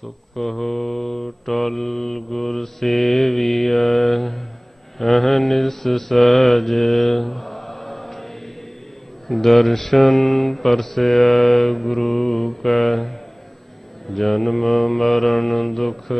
ਸੁਖ ਟਲ ਗੁਰ ਸੇਵੀਐ ਅਹਨਿਸ ਸਜ ਦਰਸ਼ਨ ਪਰਸੈ ਗੁਰੂ ਕੈ, ਜਨਮ ਮਰਨ ਦੁਖ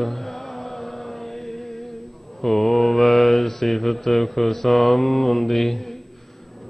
ਹੋਵੈ ਸਿਫਤ ਖਸਮੁੰਦੀ।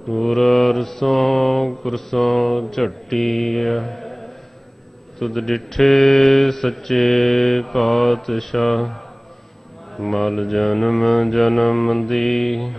ਗੁਰ ਅਰਸੋਂ ਕੁਰਸੋਂ ਝੱਟੀਐ ਤੁਧ ਡਿਠੇ ਸੱਚੇ ਪਾਤਸ਼ਾਹ, ਮਲ ਜਨਮ ਜਨਮ ਦੀ।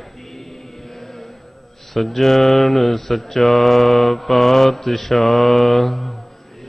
ਸੱਜਣ ਸੱਚਾ ਪਾਤਸ਼ਾਹ,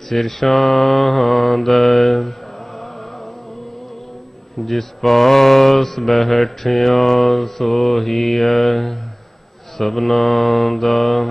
ਸਿਰ ਸ਼ਾਹਾਂ ਜਿਸ ਪਾਸ ਬੈਠਿਆ ਸੋਹੀਐ ਸਭਨਾ ਦਾ।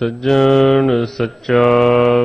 ਸੱਜਣ ਸੱਚਾ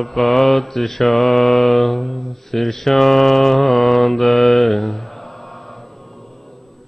ਪਾਤਸ਼ਾਹ ਸਿਰ ਸ਼ਾਂਦ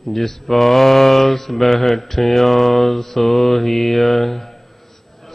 ਜਿਸ ਪਾਸ ਬੈਠਿਆ ਸੋਹੀਐ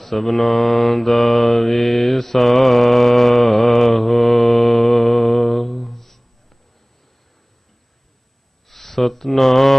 ਸਭਨਾ ਦਾ ਵਿਸਾਹੋ। ਸਤਨਾਮ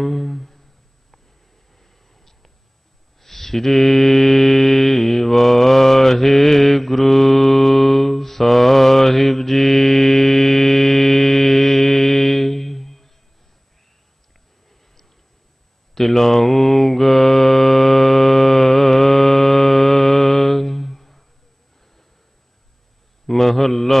ਮਹੱਲਾ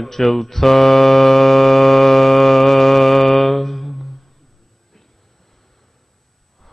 ਚੌਥਾ।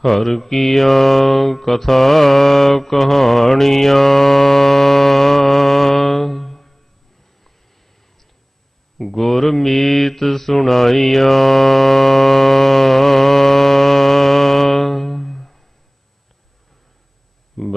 ਹਰ ਕੀਆਂ ਕਥਾ ਕਹਾਣੀਆਂ। ਗੁਰਮੀਤ ਸੁਣਾਈਆਂ।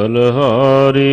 ਬਲਹਾਰੀ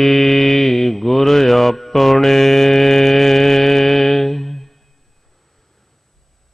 ਗੁਰ ਆਪਣੇ।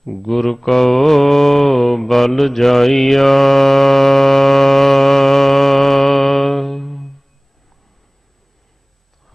ਗੁਰ ਕਉ ਬਲ ਜਾਈਆ।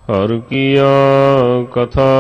ਹਰ ਕੀਆ ਕਥਾ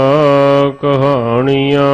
ਕਹਾਣੀਆਂ।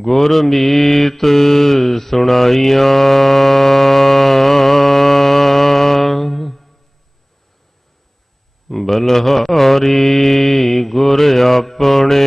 ਗੁਰਮੀਤ ਸੁਣਾਈਆਂ। ਬਲਹਾਰੀ ਗੁਰ ਆਪਣੇ।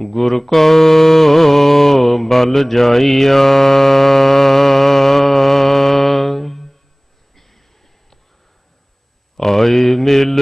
ਗੁਰ ਕੋ ਬਲ ਜਾਈਆ। ਆਏ ਮਿਲ,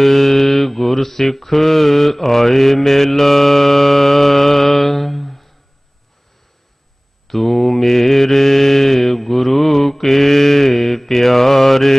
ਗੁਰ ਸਿੱਖ ਆਏ ਮਿਲ। ਤੂੰ ਮੇਰੇ ਗੁਰੂ ਕੇ ਪਿਆਰੇ।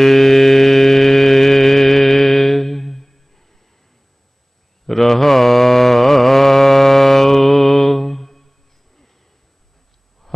ਰਹਾਉ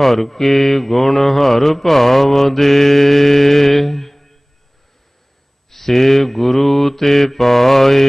ਹਰ ਕੇ ਗੁਣ ਹਰ ਭਾਵ ਦੇ ਸੇ ਗੁਰੂ ਤੇ ਪਾਏ।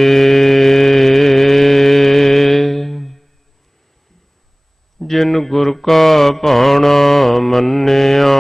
ਜਿਨ ਗੁਰ ਕਾ ਭਾਣਾ ਮੰਨਿਆ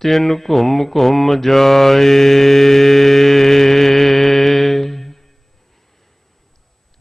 ਤਿਨ ਘੁੰਮ ਘੁੰਮ ਜਾਏ।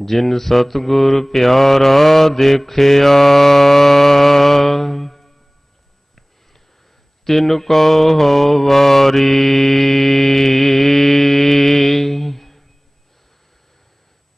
ਜਿਨ ਸਤਗੁਰ ਪਿਆਰਾ ਦੇਖਿਆ ਤਿਨ ਕੋ ਹੋ ਵਾਰੀ।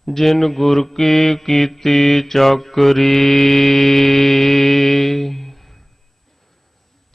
ਜਿਨ ਗੁਰ ਕੀ ਕੀਤੀ ਚਾਕਰੀ।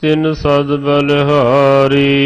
ਤਿਨ ਸਦ ਬਲਹਾਰੀ।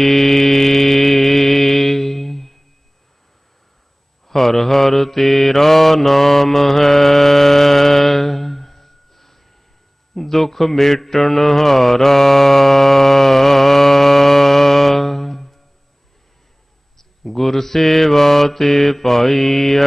ਹਰ ਹਰ ਤੇਰਾ ਨਾਮ ਹੈ। ਦੁਖ ਮੇਟਣ ਹਾਰਾ। ਗੁਰ ਸੇਵਾ ਤੇ ਪਾਈਐ।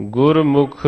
ਗੁਰਮੁਖ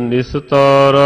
ਨਿਸਤਾਰਾ।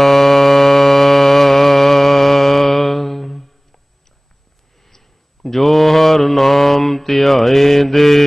ਜੋ ਹਰ ਨਾਮ ਧਿਆਏ ਦੇ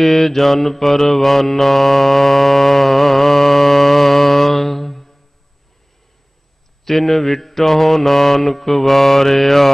ਤੇ ਜਨ ਪਰਵਾਨਾ। ਤਿਨ ਵਿਟਹੁ ਨਾਨਕ ਵਾਰਿਆ।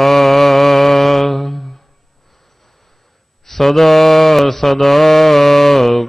ਸਦਾ ਸਦਾ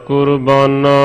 ਕੁਰਬਾਨਾ।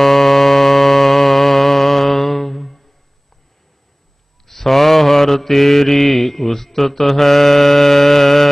ਸਾਹਰ ਤੇਰੀ ਉਸਤਤ ਹੈ।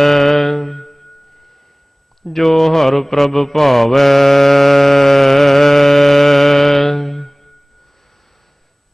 ਜੋ ਹਰ ਪ੍ਰਭ ਭਾਵੈ।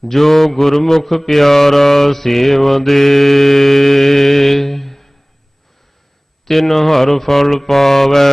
ਜੋ ਗੁਰਮੁਖ ਪਿਆਰਾ ਸੇਵਦੇ ਤਿਨ ਹਰ ਫਲ ਪਾਵੈ।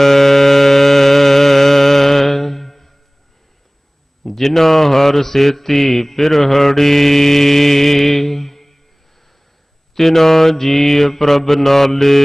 ਜਿਨਾ ਹਰ ਸੇਤੀ ਪਿਰਹੜੀ, ਤਿਨਾ ਜੀ ਪ੍ਰਭ ਨਾਲੇ।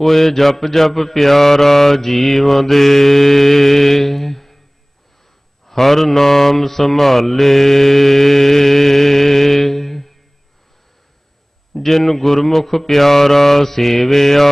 ਓਏ ਜਪ ਜਪ ਪਿਆਰਾ ਜੀਵ ਦੇ। ਹਰ ਨਾਮ ਸੰਭਾਲੇ। ਜਿਨ ਗੁਰਮੁਖ ਪਿਆਰਾ ਸੇਵਿਆ,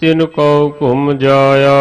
ਤਿਨ ਕਉ ਘੁਮ ਜਾਇਆ।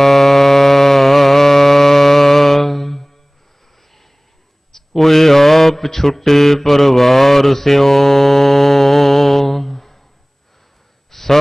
ਓਏ ਆਪ ਛੁੱਟੇ ਪਰਵਾਰ ਸਿਓ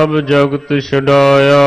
ਸਭ ਜਗਤ ਛਡਾਇਆ।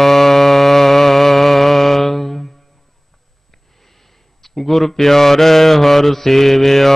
ਗੁਰ ਪਿਆਰੇ ਹਰ ਸੇਵਿਆ।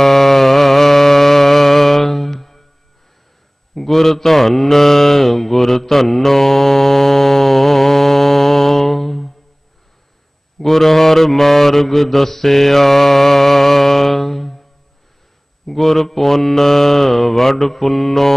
ਗੁਰ ਧੰਨ, ਗੁਰ ਧੰਨੋ। ਗੁਰ ਹਰ ਮਾਰਗ ਦੱਸਿਆ। ਗੁਰ ਪੁੰਨ, ਵਡ ਪੁੰਨੋ।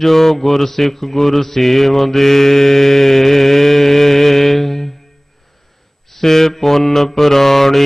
ਜੋ ਗੁਰ ਸਿੱਖ ਗੁਰ ਸੇਵਦੇ। ਸੇ ਪੁੰਨ ਪ੍ਰਾਣੀ।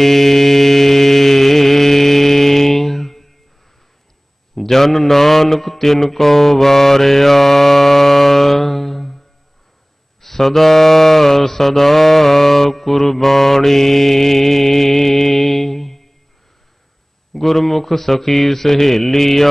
ਜਨ ਨਾਨਕ ਤਿਨ ਕੋ ਵਾਰਿਆ। ਸਦਾ ਸਦਾ ਕੁਰਬਾਨੀ ਗੁਰਮੁਖ ਸਖੀ ਸਹੇਲੀਆ।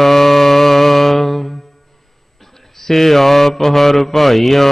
ਸੇ ਆਪ ਹਰ ਭਾਈਆ।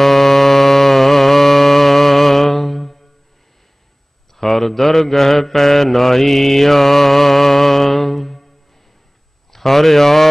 ਹਰ ਦਰਗਹਿ ਪੈ ਨਾਈਆ। ਹਰ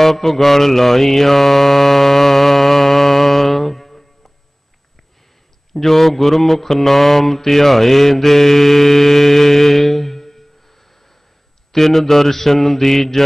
ਆਪ ਗਲ ਲਾਈਆ। ਜੋ ਗੁਰਮੁਖ ਨਾਮ ਧਿਆਏ ਦੇ, ਤਿਨ ਦਰਸ਼ਨ ਦੀਜੈ।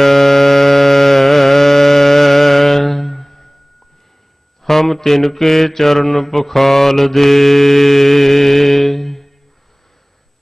ਹਮ ਤਿਨਕੇ ਚਰਨ ਪਖਾਲ ਦੇ।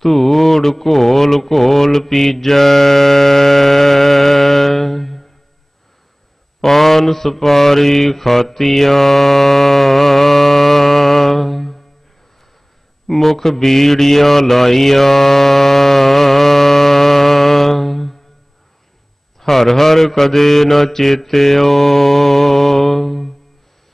ਧੂੜ ਘੋਲ ਘੋਲ ਪੀਜੈ। ਪਾਨ ਸੁਪਾਰੀ ਖਾਤੀਆਂ। ਮੁਖ ਬੀੜੀਆਂ ਲਾਈਆਂ। ਹਰ ਹਰ ਕਦੇ ਨ ਚੇਤਿਓ।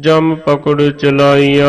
ਜਮ ਪਕੜ ਚਲਾਈਆਂ।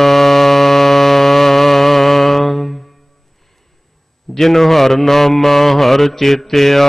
ਜਿਨ ਹਰ ਨਾਮਾ ਹਰ ਚੇਤਿਆ।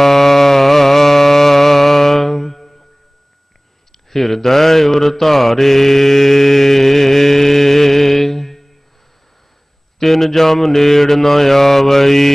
ਹਿਰਦੈ ਉਰ ਧਾਰੇ। ਤਿਨ ਜਮ ਨੇੜ ਨ ਆਵਈ।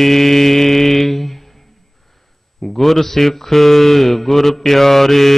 ਗੁਰ ਸਿੱਖ ਗੁਰ ਪਿਆਰੇ।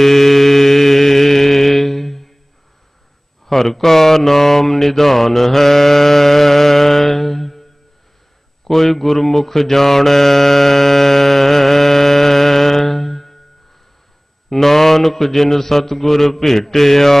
ਹਰ ਕਾ ਨਾਮ ਨਿਧਾਨ ਹੈ। ਕੋਈ ਗੁਰਮੁਖ ਜਾਣੈ। ਨਾਨਕ ਜਿਨ ਸਤਗੁਰ ਭੇਟਿਆ,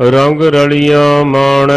ਰੰਗ ਰਲੀਆਂ ਮਾਣੈ।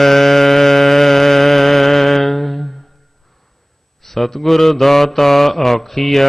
ਸਤਗੁਰ ਦਾਤਾ ਆਖੀਐ।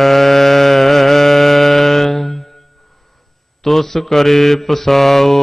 ਤੁਸ ਕਰੇ ਪਸਾਓ।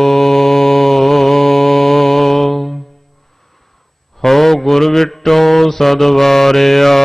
ਹੋ ਗੁਰ ਵਿਟੋ ਸਦ ਵਾਰਿਆ।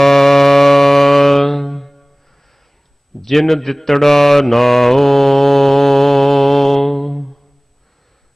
ਜਿਨ ਦਿੱਤੜਾ ਨਾਓ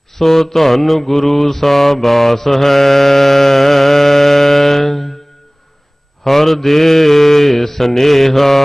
ਸੋ ਧਨ ਗੁਰੂ ਸਾਬਾਸ ਹੈ। ਹਰ ਦੇ ਸਨੇਹਾ।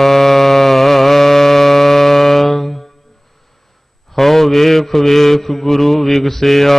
ਵੇਖ ਵੇਖ ਗੁਰੂ ਵਿਗਸਿਆ।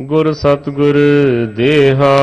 ਗੁਰ ਸਤਗੁਰ ਦੇਹਾ।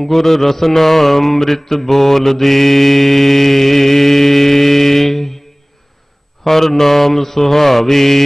ਗੁਰ ਰਸਨਾ ਅੰਮ੍ਰਿਤ ਬੋਲਦੀ। ਹਰ ਨਾਮ ਸੁਹਾਵੀ।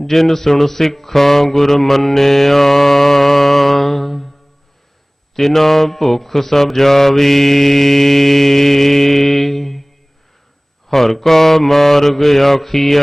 ਜਿਨ ਸੁਣ ਸਿੱਖਾਂ ਗੁਰ ਮੰਨਿਆ। ਤਿਨਾ ਭੁਖ ਸਭ ਜਾਵੀ। ਹਰ ਕਾ ਮਾਰਗ ਆਖੀਐ।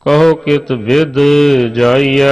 ਕਹੋ ਕਿਤ ਵਿਦ ਜਾਈਐ।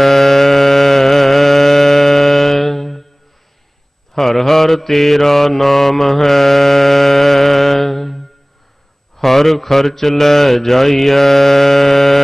ਹਰ ਹਰ ਤੇਰਾ ਨਾਮ ਹੈ। ਹਰ ਖਰਚ ਲੈ ਜਾਈਐ।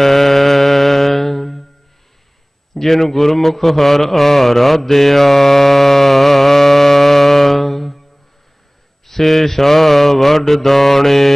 ਜਿਨ ਗੁਰਮੁਖ ਹਰ ਆਰਾਧਿਆ। ਸੇ ਸ਼ਾ ਵਡ ਦਾਣੇ।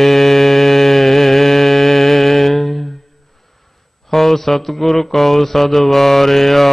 ਹਉ ਸਤਿਗੁਰ ਕਉ ਸਦ ਵਾਰਿਆ।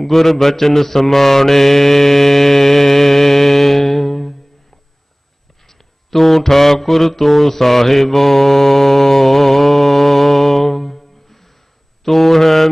ਗੁਰ ਬਚਨ ਸਮਾਣੇ। ਤੂੰ ਠਾਕੁਰ ਤੂੰ ਸਾਹਿਬੋ।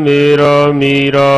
ਮੇਰਾ ਮੀਰਾ।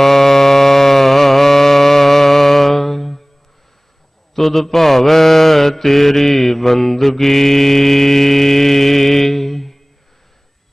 ਤੁਧ ਭਾਵੈ ਤੇਰੀ ਬੰਦਗੀ।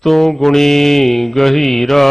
ਤੂੰ ਗੁਣੀ ਗਹੀਰਾ।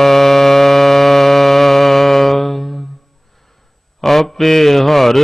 ਆਪੇ ਹਰ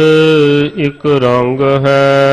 ਇੱਕ ਰੰਗ ਹੈ।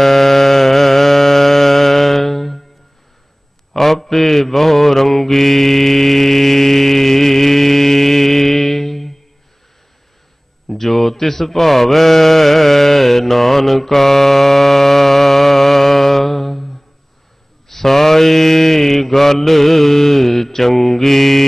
ਆਪੇ ਬਹੁ ਰੰਗੀ। ਜੋ ਤਿਸ ਭਾਵੈ ਨਾਨਕਾ। ਸਾਈ ਗੱਲ ਚੰਗੀ।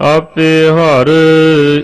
ਆਪੇ ਹਰ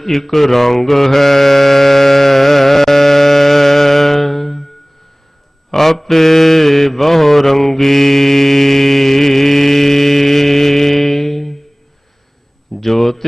ਇੱਕ ਰੰਗ ਹੈ। ਆਪੇ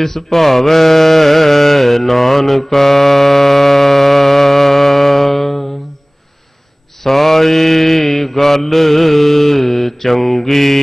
ਤਿਸ ਭਾਵੈ ਨਾਨਕਾ। ਸਾਈ ਗੱਲ ਚੰਗੀ।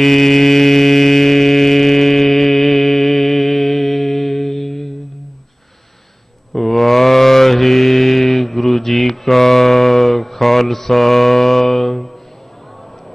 ਵਾਹਿਗੁਰੂ ਜੀ ਕਾ ਖਾਲਸਾ।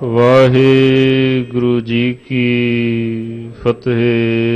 ਵਾਹਿਗੁਰੂ ਜੀ ਕੀ ਫਤਿਹ।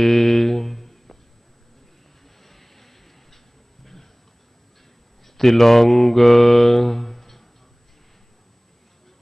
ਤਿਲੰਗ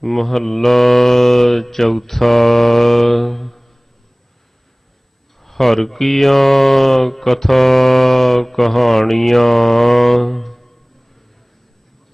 ਮਹੱਲਾ ਚੌਥਾ। ਹਰ ਕੀਆਂ ਕਥਾ ਕਹਾਣੀਆਂ।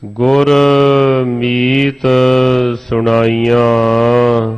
ਗੁਰ ਮੀਤ ਸੁਣਾਈਆਂ।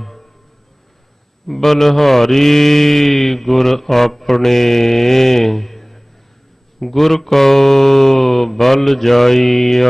ਬਲਹਾਰੀ ਗੁਰ ਆਪਣੇ। ਗੁਰ ਕੋ ਬਲ ਜਾਈਆ।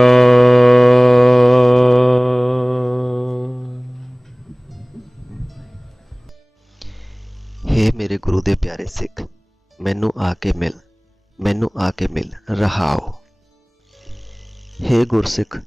ਹੇ ਮੇਰੇ ਗੁਰੂ ਦੇ ਪਿਆਰੇ ਸਿੱਖ, ਮੈਨੂੰ ਆ ਕੇ ਮਿਲ, ਮੈਨੂੰ ਆ ਕੇ ਮਿਲ, ਰਹਾਓ। ਹੇ ਗੁਰਸਿੱਖ,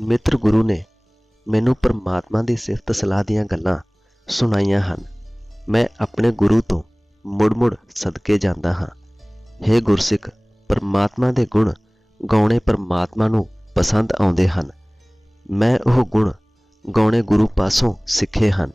ਮਿੱਤਰ ਗੁਰੂ ਨੇ ਮੈਨੂੰ ਪਰਮਾਤਮਾ ਦੀ ਸਿਫਤ ਸਲਾਹ ਦੀਆਂ ਗੱਲਾਂ ਸੁਣਾਈਆਂ ਹਨ। ਮੈਂ ਆਪਣੇ ਗੁਰੂ ਤੋਂ ਮੁੜ-ਮੁੜ ਸਦਕੇ ਜਾਂਦਾ ਹਾਂ। ਹੇ ਗੁਰਸਿੱਖ, ਪਰਮਾਤਮਾ ਦੇ ਗੁਣ ਗਾਉਣੇ ਪਰਮਾਤਮਾ ਨੂੰ ਪਸੰਦ ਆਉਂਦੇ ਹਨ। ਮੈਂ ਉਹ ਗੁਣ ਗਾਉਣੇ ਗੁਰੂ ਪਾਸੋਂ ਸਿੱਖੇ ਹਨ।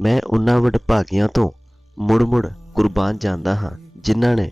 ਮੈਂ ਉਹਨਾਂ ਵਡਭਾਗੀਆਂ ਤੋਂ ਮੁੜ-ਮੁੜ ਕੁਰਬਾਨ ਜਾਂਦਾ ਹਾਂ, ਜਿਨ੍ਹਾਂ ਨੇ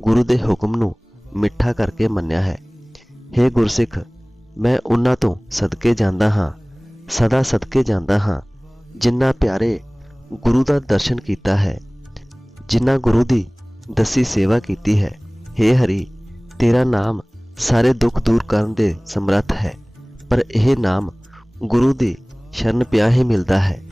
ਗੁਰੂ ਦੇ ਹੁਕਮ ਨੂੰ ਮਿੱਠਾ ਕਰਕੇ ਮੰਨਿਆ ਹੈ। हे ਗੁਰਸਿੱਖ, ਮੈਂ ਉਹਨਾਂ ਤੋਂ ਸਦਕੇ ਜਾਂਦਾ ਹਾਂ ਸਦਾ ਸਦਕੇ ਜਾਂਦਾ ਹਾਂ, ਜਿਨ੍ਹਾਂ ਪਿਆਰੇ ਗੁਰੂ ਦਾ ਦਰਸ਼ਨ ਕੀਤਾ ਹੈ, ਜਿਨ੍ਹਾਂ ਗੁਰੂ ਦੀ ਦੱਸੀ ਸੇਵਾ ਕੀਤੀ ਹੈ। हे ਹਰੀ, ਤੇਰਾ ਨਾਮ ਸਾਰੇ ਦੁੱਖ ਦੂਰ ਕਰਨ ਦੇ ਸਮਰੱਥ ਹੈ, ਪਰ ਇਹ ਨਾਮ ਗੁਰੂ ਦੀ ਸ਼ਰਨ ਪਿਆ ਹੀ ਮਿਲਦਾ ਹੈ।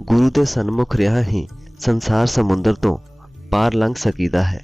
ਗੁਰੂ ਦੇ ਸਨਮੁਖ ਰਿਹਾ ਹੀ ਸੰਸਾਰ ਸਮੁੰਦਰ ਤੋਂ ਪਾਰ ਲੰਘ ਸਕੀਦਾ ਹੈ।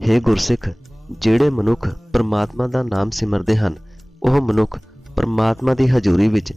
हे ਗੁਰਸਿੱਖ, ਜਿਹੜੇ ਮਨੁੱਖ ਪਰਮਾਤਮਾ ਦਾ ਨਾਮ ਸਿਮਰਦੇ ਹਨ, ਉਹ ਮਨੁੱਖ ਪਰਮਾਤਮਾ ਦੀ ਹਜ਼ੂਰੀ ਵਿੱਚ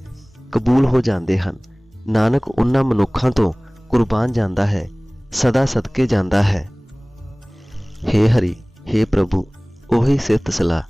ਕਬੂਲ ਹੋ ਜਾਂਦੇ ਹਨ। ਨਾਨਕ ਉਹਨਾਂ ਮਨੁੱਖਾਂ ਤੋਂ ਕੁਰਬਾਨ ਜਾਂਦਾ ਹੈ, ਸਦਾ ਸਦਕੇ ਜਾਂਦਾ ਹੈ। ਹੇ ਹਰੀ, ਹੇ ਪ੍ਰਭੂ, ਉਹੀ ਸਿਫਤ ਸਲਾਹ,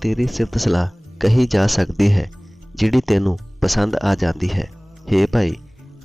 ਤੇਰੀ ਸਿਫਤ ਸਲਾਹ ਕਹੀ ਜਾ ਸਕਦੀ ਹੈ, ਜਿਹੜੀ ਤੈਨੂੰ ਪਸੰਦ ਆ ਜਾਂਦੀ ਹੈ। ਹੇ ਭਾਈ,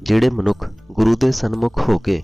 ਜਿਹੜੇ ਮਨੁੱਖ ਗੁਰੂ ਦੇ ਸਨਮੁਖ ਹੋ ਕੇ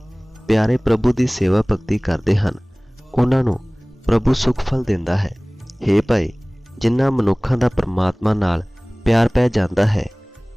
ਪਿਆਰੇ ਪ੍ਰਭੂ ਦੀ ਸੇਵਾ ਭਗਤੀ ਕਰਦੇ ਹਨ, ਉਹਨਾਂ ਨੂੰ ਪ੍ਰਭੂ ਸੁਖ ਫਲ ਦਿੰਦਾ ਹੈ। ਹੇ ਭਾਈ ਜਿਨ੍ਹਾਂ ਮਨੁੱਖਾਂ ਦਾ ਪਰਮਾਤਮਾ ਨਾਲ ਪਿਆਰ ਪੈ ਜਾਂਦਾ ਹੈ,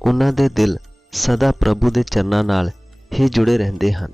ਉਹਨਾਂ ਦੇ ਦਿਲ ਸਦਾ ਪ੍ਰਭੂ ਦੇ ਚਰਨਾਂ ਨਾਲ ਹੀ ਜੁੜੇ ਰਹਿੰਦੇ ਹਨ।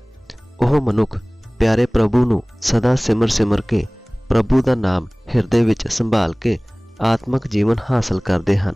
ਉਹ ਮਨੁੱਖ ਪਿਆਰੇ ਪ੍ਰਭੂ ਨੂੰ ਸਦਾ ਸਿਮਰ ਸਿਮਰ ਕੇ ਪ੍ਰਭੂ ਦਾ ਨਾਮ ਹਿਰਦੇ ਵਿੱਚ ਸੰਭਾਲ ਕੇ ਆਤਮਿਕ ਜੀਵਨ ਹਾਸਲ ਕਰਦੇ ਹਨ।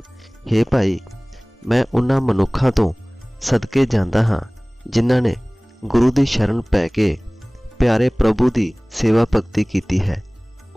ਹੇ ਭਾਈ, ਮੈਂ ਉਹਨਾਂ ਮਨੁੱਖਾਂ ਤੋਂ ਸਦਕੇ ਜਾਂਦਾ ਹਾਂ, ਜਿਨ੍ਹਾਂ ਨੇ ਗੁਰੂ ਦੀ ਸ਼ਰਨ ਪੈ ਕੇ ਪਿਆਰੇ ਪ੍ਰਭੂ ਦੀ ਸੇਵਾ ਭਗਤੀ ਕੀਤੀ ਹੈ।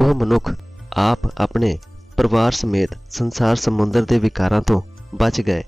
ਉਹ ਮਨੁੱਖ ਆਪ ਆਪਣੇ ਪਰਿਵਾਰ ਸਮੇਤ ਸੰਸਾਰ ਸਮੁੰਦਰ ਦੇ ਵਿਕਾਰਾਂ ਤੋਂ ਬਚ ਗਏ।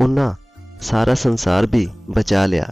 ਉਹਨਾਂ ਸਾਰਾ ਸੰਸਾਰ ਵੀ ਬਚਾ ਲਿਆ।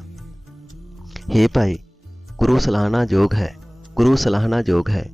ਹੇ ਭਾਈ ਗੁਰੂ ਸਲਾਹਣਾ ਯੋਗ ਹੈ, ਗੁਰੂ ਸਲਾਹਣਾ ਯੋਗ ਹੈ।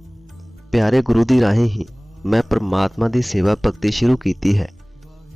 ਪਿਆਰੇ ਗੁਰੂ ਦੀ ਰਾਹੀਂ ਹੀ ਮੈਂ ਪਰਮਾਤਮਾ ਦੀ ਸੇਵਾ ਭਗਤੀ ਸ਼ੁਰੂ ਕੀਤੀ ਹੈ।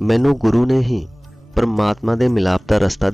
ਮੈਨੂੰ ਗੁਰੂ ਨੇ ਹੀ ਪਰਮਾਤਮਾ ਦੇ ਮਿਲਾਪ ਦਾ ਰਸਤਾ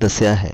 ਦੱਸਿਆ ਹੈ।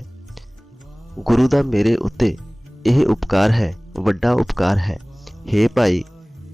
ਗੁਰੂ ਦਾ ਮੇਰੇ ਉੱਤੇ ਇਹ ਉਪਕਾਰ ਹੈ, ਵੱਡਾ ਉਪਕਾਰ ਹੈ। ਹੇ ਭਾਈ,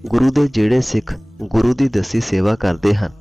ਗੁਰੂ ਦੇ ਜਿਹੜੇ ਸਿੱਖ ਗੁਰੂ ਦੀ ਦਸੀ ਸੇਵਾ ਕਰਦੇ ਹਨ,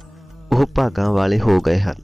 ਉਹ ਭਾਗਾਂ ਵਾਲੇ ਹੋ ਗਏ ਹਨ।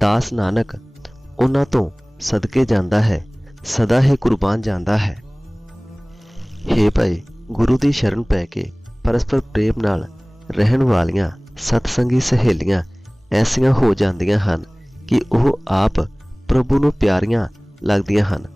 ਦਾਸ ਨਾਨਕ ਉਹਨਾਂ ਤੋਂ ਸਦਕੇ ਜਾਂਦਾ ਹੈ। ਸਦਾ ਹੀ ਕੁਰਬਾਨ ਜਾਂਦਾ ਹੈ। ਹੇ ਭਾਈ, ਗੁਰੂ ਦੀ ਸ਼ਰਨ ਪੈ ਕੇ ਪਰਸਪਰ ਪ੍ਰੇਮ ਨਾਲ ਰਹਿਣ ਵਾਲੀਆਂ ਸਤਸੰਗੀ ਸਹੇਲੀਆਂ ਐਸੀਆਂ ਹੋ ਜਾਂਦੀਆਂ ਹਨ ਕਿ ਉਹ ਆਪ ਪ੍ਰਭੂ ਨੂੰ ਪਿਆਰੀਆਂ ਲੱਗਦੀਆਂ ਹਨ।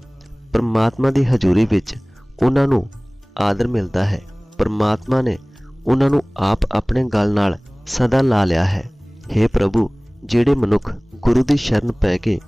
ਪਰਮਾਤਮਾ ਦੀ ਹਜ਼ੂਰੀ ਵਿੱਚ ਉਹਨਾਂ ਨੂੰ ਆਦਰ ਮਿਲਦਾ ਹੈ। ਪਰਮਾਤਮਾ ਨੇ ਉਹਨਾਂ ਨੂੰ ਆਪ ਆਪਣੇ ਗਲ ਨਾਲ ਸਦਾ ਲਾ ਲਿਆ ਹੈ। हे ਪ੍ਰਭੂ, ਜਿਹੜੇ ਮਨੁੱਖ ਗੁਰੂ ਦੀ ਸ਼ਰਨ ਪੈ ਕੇ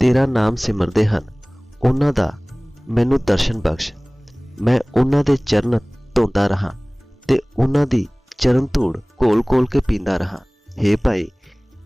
ਤੇਰਾ ਨਾਮ ਸਿਮਰਦੇ ਹਨ ਉਹਨਾਂ ਦਾ ਮੈਨੂੰ ਦਰਸ਼ਨ ਬਖਸ਼। ਮੈਂ ਉਹਨਾਂ ਦੇ ਚਰਨ ਧੋਂਦਾ ਰਹਾ ਤੇ ਉਹਨਾਂ ਦੀ ਚਰਨ ਧੂੜ ਕੋਲ-ਕੋਲ ਕੇ ਪੀਂਦਾ ਰਹਾ। हे ਭਾਈ,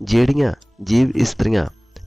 ਜਿਹੜੀਆਂ ਜੀਵ ਇਸਤਰੀਆਂ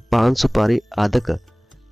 ਪਾਨ ਸੁਪਾਰੀ ਆਦਿਕ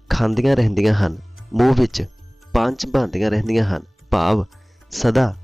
ਖਾਂਦੀਆਂ ਰਹਿੰਦੀਆਂ ਹਨ, ਮੂੰਹ ਵਿੱਚ ਪੰਜ ਭਾਂਦੀਆਂ ਰਹਿੰਦੀਆਂ ਹਨ, ਭਾਵ ਸਦਾ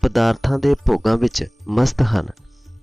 ਪਦਾਰਥਾਂ ਦੇ ਭੋਗਾਂ ਵਿੱਚ ਮਸਤ ਹਨ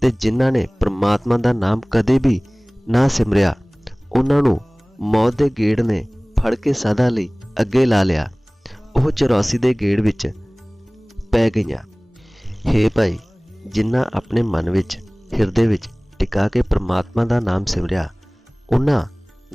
ਤੇ ਜਿਨ੍ਹਾਂ ਨੇ ਪ੍ਰਮਾਤਮਾ ਦਾ ਨਾਮ ਕਦੇ ਵੀ ਨਾ ਸਿਮਰਿਆ, ਉਹਨਾਂ ਨੂੰ ਮੌਤ ਦੇ ਗੇੜ ਨੇ ਫੜ ਕੇ ਸਦਾ ਲਈ ਅੱਗੇ ਲਾ ਲਿਆ। ਉਹ 84 ਦੇ ਗੇੜ ਵਿੱਚ ਪੈ ਗਈਆਂ। ਹੇ ਭਾਈ ਜਿਨ੍ਹਾਂ ਆਪਣੇ ਮਨ ਵਿੱਚ, ਹਿਰਦੇ ਵਿੱਚ ਟਿਕਾ ਕੇ ਪ੍ਰਮਾਤਮਾ ਦਾ ਨਾਮ ਸਿਮਰਿਆ ਉਹਨਾਂ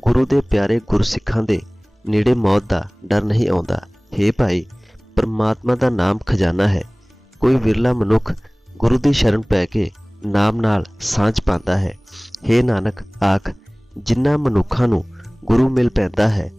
ਗੁਰੂ ਦੇ ਪਿਆਰੇ ਗੁਰਸਿੱਖਾਂ ਦੇ ਨੇੜੇ ਮੌਤ ਦਾ ਡਰ ਨਹੀਂ ਆਉਂਦਾ। ਹੇ ਭਾਈ, ਪ੍ਰਮਾਤਮਾ ਦਾ ਨਾਮ ਖਜ਼ਾਨਾ ਹੈ। ਕੋਈ ਵਿਰਲਾ ਮਨੁੱਖ ਗੁਰੂ ਦੀ ਸ਼ਰਨ ਪੈ ਕੇ ਨਾਮ ਨਾਲ ਸਾਂਝ ਪਾਉਂਦਾ ਹੈ। ਹੇ ਨਾਨਕ, ਆਖ ਜਿਨ੍ਹਾਂ ਮਨੁੱਖਾਂ ਨੂੰ ਗੁਰੂ ਮਿਲ ਪੈਂਦਾ ਹੈ।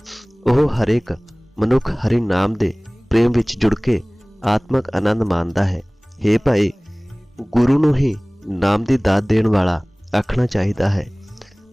ਉਹ ਹਰੇਕ ਮਨੁੱਖ ਹਰੀ ਨਾਮ ਦੇ ਪ੍ਰੇਮ ਵਿੱਚ ਜੁੜ ਕੇ ਆਤਮਿਕ ਆਨੰਦ ਮਾਣਦਾ ਹੈ। ਹੇ ਭਾਈ, ਗੁਰੂ ਨੂੰ ਹੀ ਨਾਮ ਦੀ ਦਾਤ ਦੇਣ ਵਾਲਾ ਆਖਣਾ ਚਾਹੀਦਾ ਹੈ।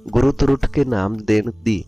ਗੁਰੂ ਤੋਂ ਉੱਠ ਕੇ ਨਾਮ ਦੇਣ ਦੀ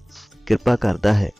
ਕਿਰਪਾ ਕਰਦਾ ਹੈ।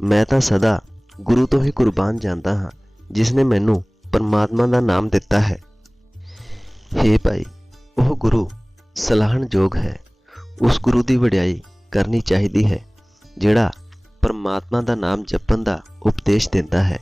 ਮੈਂ ਤਾਂ ਸਦਾ ਗੁਰੂ ਤੋਂ ਹੀ ਕੁਰਬਾਨ ਜਾਂਦਾ ਹਾਂ, ਜਿਸ ਨੇ ਮੈਨੂੰ ਪਰਮਾਤਮਾ ਦਾ ਨਾਮ ਦਿੱਤਾ ਹੈ। ਹੇ ਭਾਈ, ਉਹ ਗੁਰੂ ਸਲਾਹਣ ਯੋਗ ਹੈ। ਉਸ ਗੁਰੂ ਦੀ ਵਡਿਆਈ ਕਰਨੀ ਚਾਹੀਦੀ ਹੈ। ਜਿਹੜਾ ਪਰਮਾਤਮਾ ਦਾ ਨਾਮ ਜਪਣ ਦਾ ਉਪਦੇਸ਼ ਦਿੰਦਾ ਹੈ।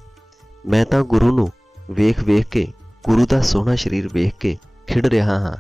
ਮੈਂ ਤਾਂ ਗੁਰੂ ਨੂੰ ਵੇਖ ਵੇਖ ਕੇ, ਗੁਰੂ ਦਾ ਸੋਹਣਾ ਸਰੀਰ ਵੇਖ ਕੇ ਖਿੜ ਰਿਹਾ ਹਾਂ।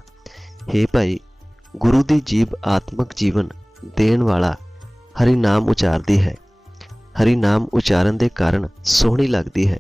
ਹੇ ਭਾਈ, ਗੁਰੂ ਦੀ ਜੀਬ ਆਤਮਿਕ ਜੀਵਨ ਦੇਣ ਵਾਲਾ ਹਰੀ ਨਾਮ ਉਚਾਰਦੀ ਹੈ। ਹਰੀ ਨਾਮ ਉਚਾਰਨ ਦੇ ਕਾਰਨ ਸੋਹਣੀ ਲੱਗਦੀ ਹੈ।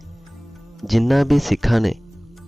ਜਿਨ੍ਹਾਂ ਵੀ ਸਿੱਖਾਂ ਨੇ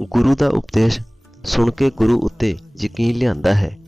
ਗੁਰੂ ਦਾ ਉਪਦੇਸ਼ ਸੁਣ ਕੇ ਗੁਰੂ ਉੱਤੇ ਯਕੀਨ ਲਿਆਂਦਾ ਹੈ,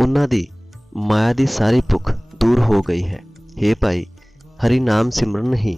ਉਹਨਾਂ ਦੀ ਮਾਇਆ ਦੀ ਸਾਰੀ ਭੁੱਖ ਦੂਰ ਹੋ ਗਈ ਹੈ। हे ਭਾਈ ਹਰੀ ਨਾਮ ਸਿਮਰਨ ਹੀ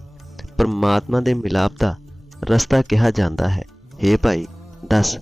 ਪਰਮਾਤਮਾ ਦੇ ਮਿਲਾਪ ਦਾ ਰਸਤਾ ਕਿਹਾ ਜਾਂਦਾ ਹੈ हे ਭਾਈ ਦੱਸ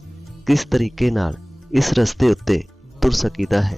ਕਿਸ ਤਰੀਕੇ ਨਾਲ ਇਸ ਰਸਤੇ ਉੱਤੇ ਤੁਰ ਸਕੀਦਾ ਹੈ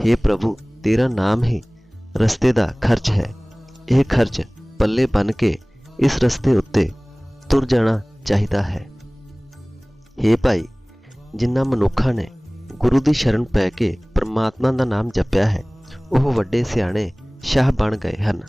हे ਪ੍ਰਭੂ ਤੇਰਾ ਨਾਮ ਹੀ ਰਸਤੇ ਦਾ ਖਰਚ ਹੈ ਇਹ ਖਰਚ ਪੱਲੇ ਬਨ ਕੇ ਇਸ ਰਸਤੇ ਉੱਤੇ ਤੁਰ ਜਾਣਾ ਚਾਹੀਦਾ ਹੈ हे ਭਾਈ ਜਿਨ੍ਹਾਂ ਮਨੁੱਖਾਂ ਨੇ ਗੁਰੂ ਦੀ ਸ਼ਰਨ ਪੈ ਕੇ ਪ੍ਰਮਾਤਮਾ ਦਾ ਨਾਮ ਜਪਿਆ ਹੈ ਉਹ ਵੱਡੇ ਸਿਆਣੇ ਸ਼ਾਹ ਬਣ ਗਏ ਹਨ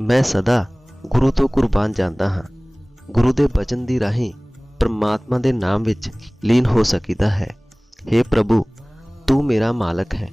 ਮੈਂ ਸਦਾ ਗੁਰੂ ਤੋਂ ਕੁਰਬਾਨ ਜਾਂਦਾ ਹਾਂ ਗੁਰੂ ਦੇ ਬਚਨ ਦੀ ਰਾਹੀਂ ਪ੍ਰਮਾਤਮਾ ਦੇ ਨਾਮ ਵਿੱਚ ਲੀਨ ਹੋ ਸਕੀਦਾ ਹੈ हे ਪ੍ਰਭੂ ਤੂੰ ਮੇਰਾ ਮਾਲਕ ਹੈ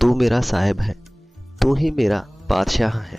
ਤੂੰ ਮੇਰਾ ਸਾਹਿਬ ਹੈ ਤੂੰ ਹੀ ਮੇਰਾ ਪਾਤਸ਼ਾਹ ਹੈ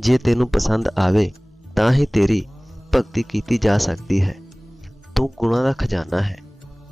ਜੇ ਤੈਨੂੰ ਪਸੰਦ ਆਵੇ ਤਾਂ ਹੀ ਤੇਰੀ ਭਗਤੀ ਕੀਤੀ ਜਾ ਸਕਦੀ ਹੈ ਤੂੰ ਗੁਣਾਂ ਦਾ ਖਜ਼ਾਨਾ ਹੈ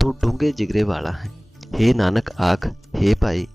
ਤੂੰ ਡੂੰਘੇ ਜਿਗਰੇ ਵਾਲਾ ਹੈ हे ਨਾਨਕ ਆਖ हे ਭਾਈ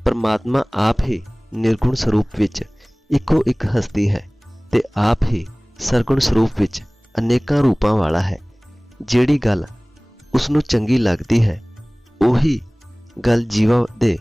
ਪਰਮਾਤਮਾ ਆਪ ਹੀ ਨਿਰਗੁਣ ਸਰੂਪ ਵਿੱਚ ਇੱਕੋ ਇੱਕ ਹਸਤੀ ਹੈ ਤੇ ਆਪ ਹੀ ਸਰਗੁਣ ਸਰੂਪ ਵਿੱਚ ਅਨੇਕਾਂ ਰੂਪਾਂ ਵਾਲਾ ਹੈ। ਜਿਹੜੀ ਗੱਲ ਉਸ ਨੂੰ ਚੰਗੀ ਲੱਗਦੀ ਹੈ, ਉਹੀ ਗੱਲ ਜੀਵਾਂ ਦੇ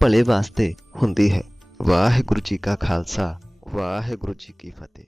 ਭਲੇ ਵਾਸਤੇ ਹੁੰਦੀ ਹੈ। ਵਾਹਿਗੁਰੂ ਜੀ ਕਾ ਖਾਲਸਾ, ਵਾਹਿਗੁਰੂ ਜੀ ਕੀ ਫਤਿਹ।